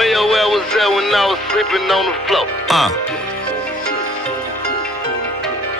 Where your ass was at when I was sleeping on the floor? Uh.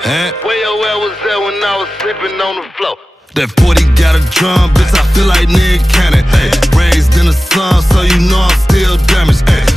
Huh? Where your ass was at when I was sleeping on the floor? That 40 got a drum, bitch, I feel like Nick Cannon. Ay, raised in the sun, so you know I'm still damaged. Ay,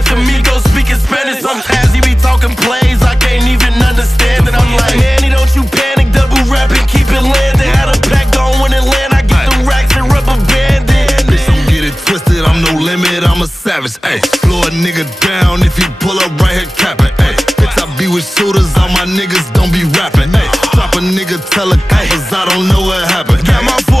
I'm a savage. Ay, blow a nigga down if he pull up right here capping. Ay, bitch, I be with shooters, all my niggas don't be rapping. Ay, drop a nigga, tell a cause I don't know what happened. Got my 40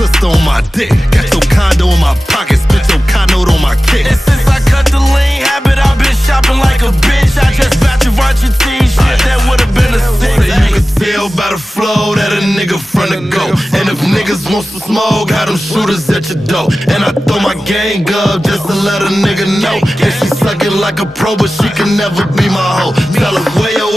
sister on my dick, got your condo in my pocket, spit your condo on my kick. And since I cut the lean habit, I've been shopping like a bitch. I just bought your Versace t-shirt, that would've been a six. You can tell by the flow that a nigga front to go. And if niggas want some smoke, got them shooters at your door. And I throw my gang up just to let a nigga know. And she sucking like a pro, but she can never be my hoe. Tell her where your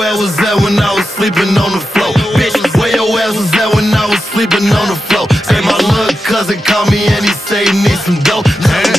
ass was at when I was sleeping on the floor. Bitch, where your ass was at when I was sleeping on the floor. Cousin called me and he say he need some dope.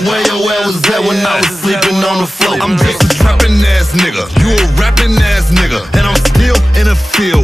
Where your ass was at when I was sleeping on the floor. I'm just a trapping ass nigga. You a rapping ass nigga. And I'm still in the field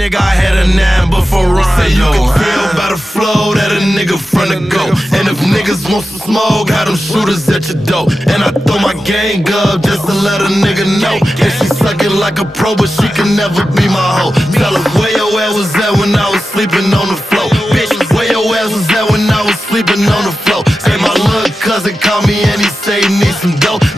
nigga. I had a nine before Say you can tell by the flow that a nigga front to go. And if niggas want some smoke, got them shooters at your door. And I throw my gang up just to let a nigga know. And she sucking like a pro, but she can never be my hoe. Tell her where your ass was at when I was sleeping on the floor. Bitch, where your ass was at when I was sleeping on the floor. Say my little cousin called me and he say he need some dope.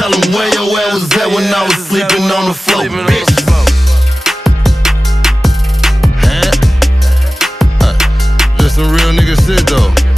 Tell him where your ass was at when I was sleeping on the floor. Bitch. Some real nigga shit though.